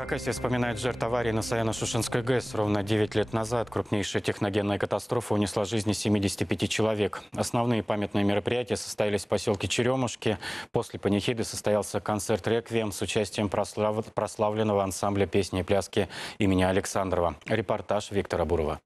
Хакасия вспоминает жертв аварии на Саяно-Шушенской ГЭС. Ровно 9 лет назад крупнейшая техногенная катастрофа унесла жизни 75 человек. Основные памятные мероприятия состоялись в поселке Черемушки. После панихиды состоялся концерт «Реквием» с участием прослав... прославленного ансамбля песни и пляски имени Александрова. Репортаж Виктора Бурова.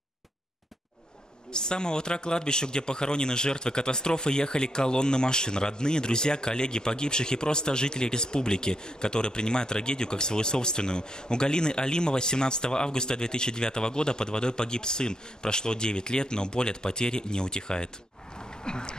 С самого утра к кладбищу, где похоронены жертвы катастрофы, ехали колонны машин. Родные, друзья, коллеги погибших и просто жители республики, которые принимают трагедию как свою собственную. У Галины Алимова 17 августа 2009 года под водой погиб сын. Прошло 9 лет, но боль от потери не утихает.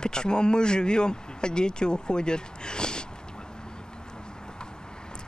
Почему мы живем, а дети уходят?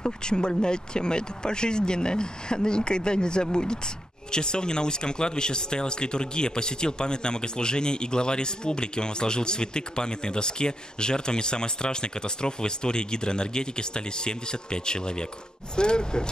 Очень больная тема, это пожизненная, она никогда не забудется. В часовне на Узком кладбище состоялась литургия, посетил памятное богослужение и глава республики. Он возложил цветы к памятной доске. Жертвами самой страшной катастрофы в истории гидроэнергетики стали 75 человек. Церковь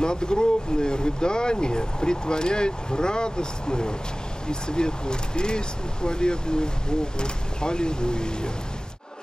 надгробные рыдания притворяет в радостную и светлую песню хвалебную Богу. Аллилуйя.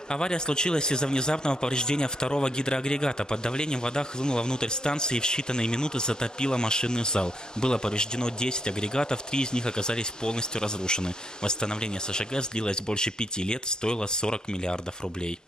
Авария случилась из-за внезапного повреждения второго гидроагрегата. Под давлением вода хлынула внутрь станции и в считанные минуты затопила машинный зал. Было повреждено 10 агрегатов, три из них оказались полностью разрушены. Восстановление СШГ длилось больше пяти лет, стоило 40 миллиардов рублей.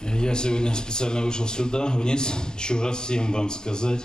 Я сегодня специально вышел сюда, вниз, еще раз всем вам сказать,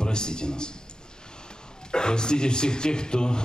простите нас. Простите всех тех, кто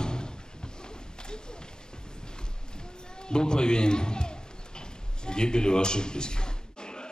был повинен гибели ваших близких.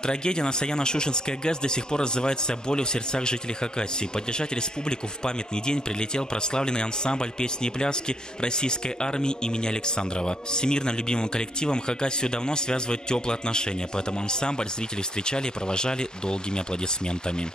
Трагедия на Саяно-Шушенской ГЭС до сих пор отзывается болью в сердцах жителей Хакасии. Поддержать республику в памятный день прилетел прославленный ансамбль песни и пляски российской армии имени Александрова. С всемирно любимым коллективом Хакасию давно связывают теплые отношения, поэтому ансамбль зрители встречали и провожали долгими аплодисментами.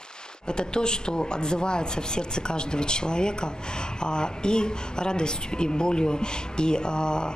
Это то, что отзывается в сердце каждого человека а, и радостью, и болью, и а,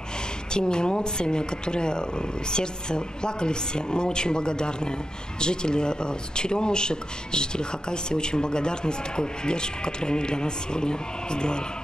теми эмоциями, которые в сердце плакали все. Мы очень благодарны. Жители а, Черемушек, жители Хакасии очень благодарны за такую поддержку, которую они для нас сегодня сделали.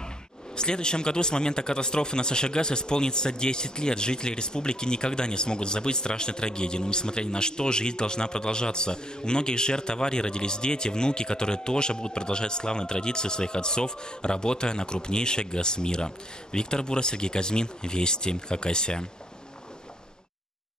В следующем году с момента катастрофы на Сашагаз исполнится 10 лет. Жители республики никогда не смогут забыть страшной трагедии. Но несмотря ни на что, жизнь должна продолжаться. У многих жертв аварии родились дети, внуки, которые тоже будут продолжать славные традиции своих отцов, работая на крупнейшей ГАЗ мира. Виктор Бура, Сергей Казмин, Вести, Хакасия.